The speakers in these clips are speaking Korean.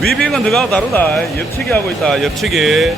위빙은 너가 다르다. 옆치기 하고 있다. 옆치기.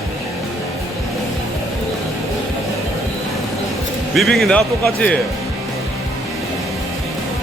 위빙이 나와 똑같이.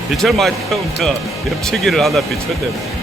빛을 많이 태우면 옆치기를 한다. 빛을 때문에.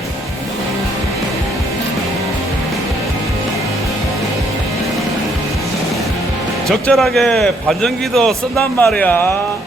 적절하게 반전기도 쓴단 말이야.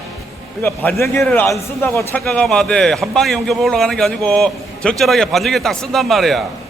그러니까 반전기를 안 쓴다고 착각하면 안 돼. 한 방에 용접 올라가는 게 아니고 적절하게 반전기 딱 쓴단 말이야.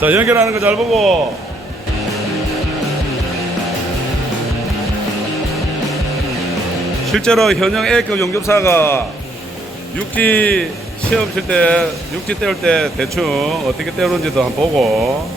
자, 연결하는 거 잘 보고. 실제로 현역 A급 용접사가 6G 시험 칠 때, 6G 때울 때 대충 어떻게 때우는지도 한번 보고.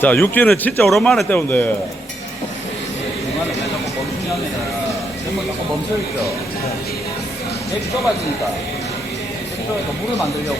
자, 6G는 진짜 오랜만에 때운대. 중간에 왜 자꾸 멈추냐면은 전부 자꾸 멈춰있죠. 갭이 좁아지니까 이쪽에서 물을 만들려고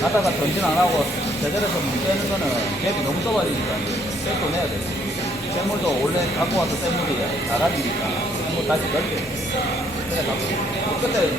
가다가 전진 안 하고 제대로 해서 물 빼는 거는 갭이 너무 좁아지니까 뺄고 내야 돼. 샘물도 원래 갖고 와서 샘물이 나가니까 샘물 다시 넓게. 그래 갖고 그때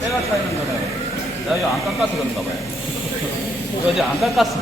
때가 차이는 거는 내가 이거 안 깎아서 그런가 봐요. 이거 이제 안 깎았어.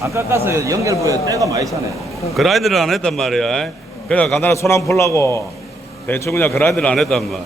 안 깎아서 연결부에 때가 많이 차네. 그라인드를 안 했단 말이야. 그냥 간단한 손 안 풀라고 대충 그냥 그라인드를 안 했단 말.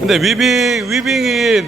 근데 위빙 위빙이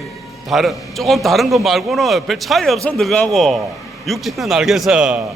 다른 조금 다른 거 말고는 별 차이 없어 너하고 육지는 알겠어.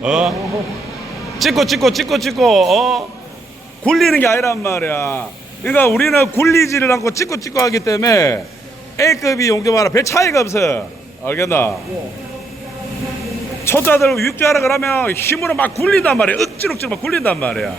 어? 찍고 찍고 찍고 찍고 어? 굴리는 게 아니란 말이야. 그러니까 우리는 굴리지를 않고 찍고 찍고 하기 때문에 A급이 용접하나 별 차이가 없어. 알겠나? 초짜들 육주하라 그러면 힘으로 막 굴린단 말이야. 억지로 억지로 막 굴린단 말이야.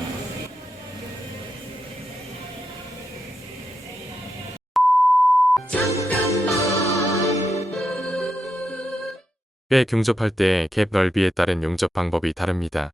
꽤 경접할 때갭 넓이에 따른 용접 방법이 다릅니다.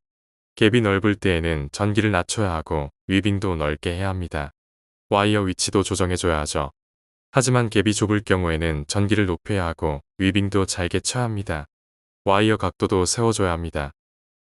갭이 넓을 때에는 전기를 낮춰야 하고 위빙도 넓게 해야 합니다. 와이어 위치도 조정해줘야 하죠. 하지만 갭이 좁을 경우에는 전기를 높여야 하고 위빙도 잘게 쳐야 합니다. 와이어 각도도 세워줘야 합니다.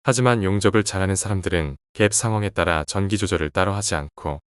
하지만 용접을 잘하는 사람들은 갭 상황에 따라 전기 조절을 따로 하지 않고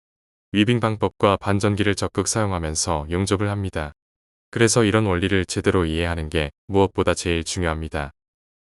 위빙 방법과 반전기를 적극 사용하면서 용접을 합니다. 그래서 이런 원리를 제대로 이해하는 게 무엇보다 제일 중요합니다.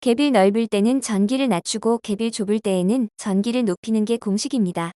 갭이 넓을 때는 전기를 낮추고 갭이 좁을 때에는 전기를 높이는 게 공식입니다.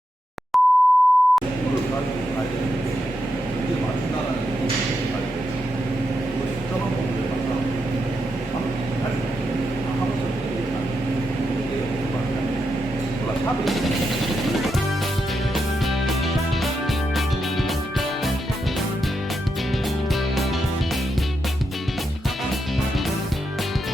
탑이